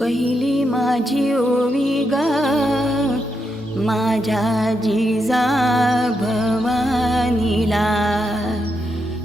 पहिली माझी ओवी गा माझ्या जिजा भवानीला.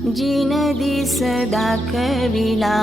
जिन दिस दाखविला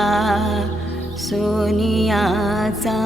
सोनियाचा.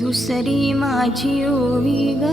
दुसरी माझी ओवी ग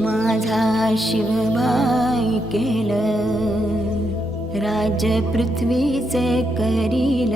माझा शिवबाई केलं. राज पृथ्वीचे करील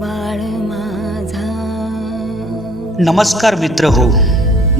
बाळ माझा. नमस्कार मित्र हो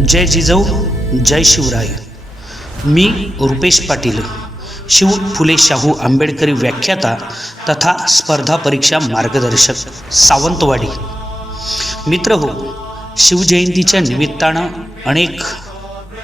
जय जिजाऊ जय शिवराय. मी रुपेश पाटील शिव फुले शाहू आंबेडकरी व्याख्याता तथा स्पर्धा परीक्षा मार्गदर्शक सावंतवाडी. मित्र हो शिवजयंतीच्या निमित्तानं अनेक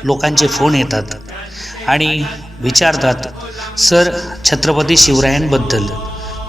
लोकांचे फोन येतात. आणि विचारतात सर छत्रपती शिवरायांबद्दल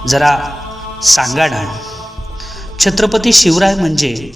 जरा सांगा ना. छत्रपती शिवराय म्हणजे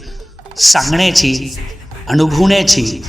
सांगण्याची अनुभवण्याची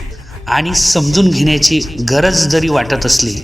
आणि समजून घेण्याची गरज जरी वाटत असली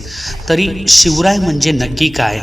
तरी शिवराय म्हणजे नक्की काय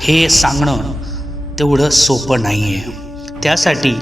हे सांगणं तेवढं सोपं नाही आहे त्यासाठी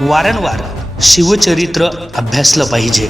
वारंवार शिवचरित्र अभ्यासलं पाहिजे.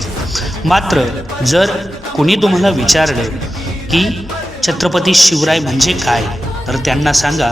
मात्र जर कोणी तुम्हाला विचारलं की छत्रपती शिवराय म्हणजे काय? तर त्यांना सांगा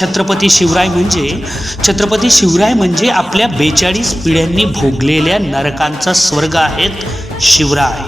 छत्रपती शिवराय म्हणजे छत्रपती शिवराय म्हणजे आपल्या बेचाळीस पिढ्यांनी भोगलेल्या नरकांचा स्वर्ग आहेत शिवराय.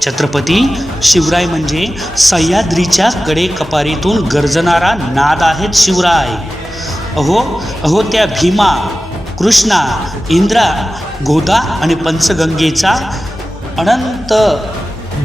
छत्रपती शिवराय म्हणजे सह्याद्रीच्या कडे कपारीतून गर्जणारा नाद आहेत शिवराय. अहो अहो त्या भीमा कृष्णा इंद्रा गोदा आणि पंचगंगेचा अनंत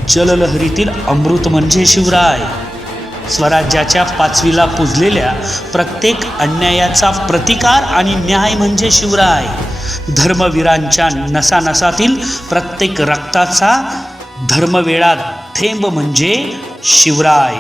जललहरीतील अमृत म्हणजे शिवराय. स्वराज्याच्या पाचवीला पुजलेल्या प्रत्येक अन्यायाचा प्रतिकार आणि न्याय म्हणजे शिवराय. धर्मवीरांच्या नसानसातील प्रत्येक रक्ताचा धर्मवेळा थेंब म्हणजे शिवराय.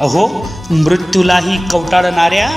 अहो मृत्यूलाही कवटाळणाऱ्या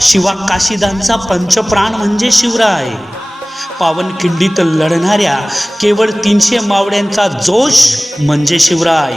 शिवा काशीदांचा पंचप्राण म्हणजे शिवराय. पावनखिंडीत लढणाऱ्या केवळ तीनशे मावड्यांचा जोश म्हणजे शिवराय.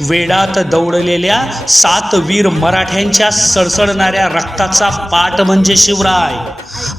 वेडात दौडलेल्या सात वीर मराठ्यांच्या सळसळणाऱ्या रक्ताचा पाठ म्हणजे शिवराय.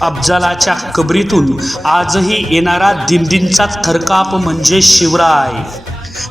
अफजलाच्या कबरीतून आजही येणारा दिनदिनचा थरकाप म्हणजे शिवराय.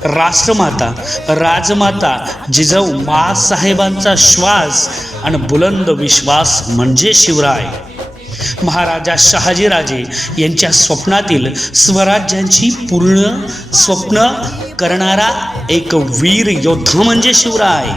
राष्ट्रमाता राजमाता जिजाऊ मासाहेबांचा श्वास आणि बुलंद विश्वास म्हणजे शिवराय. महाराजा शहाजीराजे यांच्या स्वप्नातील स्वराज्यांची पूर्ण स्वप्न करणारा एक वीर योद्धा म्हणजे शिवराय.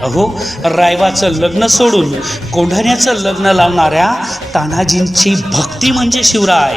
अहो रायवाचं लग्न सोडून कोंढाण्याचं लग्न लावणाऱ्या तानाजींची भक्ती म्हणजे शिवराय.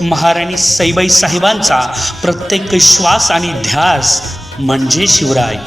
महाराणी सईबाई साहेबांचा प्रत्येक श्वास आणि ध्यास म्हणजे शिवराय.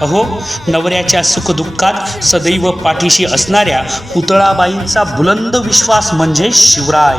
अहो नवऱ्याच्या सुखदुःखात सदैव पाठीशी असणाऱ्या पुतळाबाईंचा बुलंद विश्वास म्हणजे शिवराय.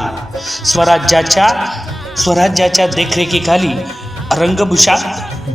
स्वराज्याच्या स्वराज्याच्या देखरेखीखाली रंगभूषा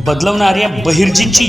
बदलवणाऱ्या बहिर्जींची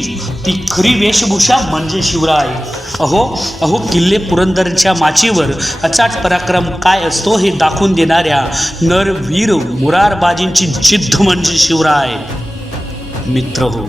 ती खरी वेशभूषा म्हणजे शिवराय. अहो अहो किल्ले पुरंदरच्या माचीवर अचाट पराक्रम काय असतो हे दाखवून देणाऱ्या नरवीर मुरारबाजींची जिद्द म्हणजे शिवराय. मित्र हो.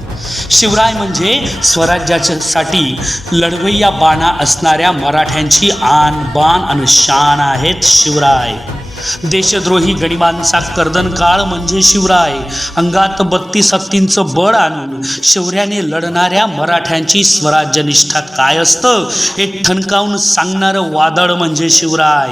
शिवराय म्हणजे स्वराज्यासाठी लढवय्या बाणा असणाऱ्या मराठ्यांची आन बाण आणि शान आहेत शिवराय. देशद्रोही गणिमांचा कर्दन काळ म्हणजे शिवराय. अंगात बत्तीस हत्तींचं बळ आणून शौर्याने लढणाऱ्या मराठ्यांची स्वराज्यनिष्ठा काय असतं? हे ठणकावून सांगणारं वादळ म्हणजे शिवराय.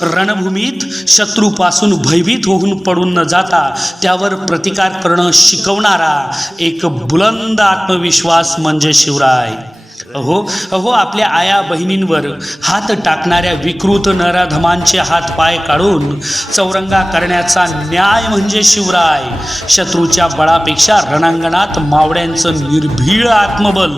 रणभूमीत शत्रूपासून भयभीत होऊन पडून न जाता त्यावर प्रतिकार करणं शिकवणारा एक बुलंद आत्मविश्वास म्हणजे शिवराय. अहो अहो आपल्या आया बहिणींवर हात टाकणाऱ्या विकृत नराधमांचे हात पाय काढून चौरंगा करण्याचा न्याय म्हणजे शिवराय. शत्रूच्या बळापेक्षा रणांगणात मावड्यांचं निर्भीळ आत्मबल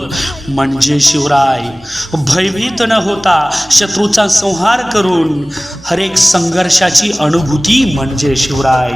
म्हणजे शिवराय. भयभीत न होता शत्रूचा संहार करून हरेक संघर्षाची अनुभूती म्हणजे शिवराय.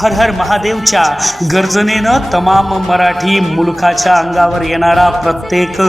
हर हर महादेवच्या गर्जनेनं तमाम मराठी मुलखाच्या अंगावर येणारा प्रत्येक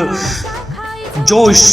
जोश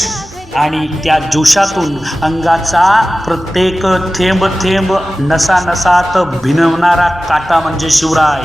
आणि त्या जोशातून अंगाचा प्रत्येक थेंब थेंब नसा नसात भिनवणारा काटा म्हणजे शिवराय.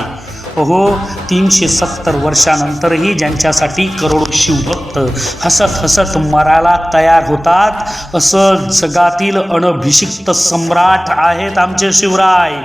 हो तीनशे सत्तर वर्षानंतरही ज्यांच्यासाठी करोडो शिवभक्त हसत हसत मरायला तयार होतात असं जगातील अनभिषिक्त सम्राट आहेत आमचे शिवराय.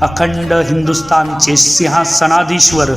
अखंड हिंदुस्तानचे सिंहासनाधीश्वर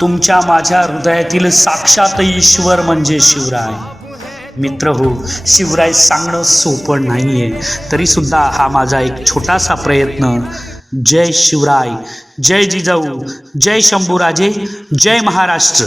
तुमच्या माझ्या हृदयातील साक्षात ईश्वर म्हणजे शिवराय. मित्र हो शिवराय सांगणं सोपं नाही आहे तरीसुद्धा हा माझा एक छोटासा प्रयत्न. जय शिवराय जय जिजाऊ जय शंभूराजे जय महाराष्ट्र.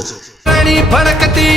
रणी फडकती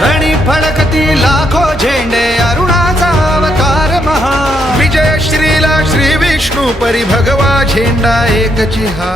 रणी फडकती लाखो झेंडे अरुणाचा अवतार महा विजय श्रीला श्री विष्णू परी भगवा झेंडा एकची हा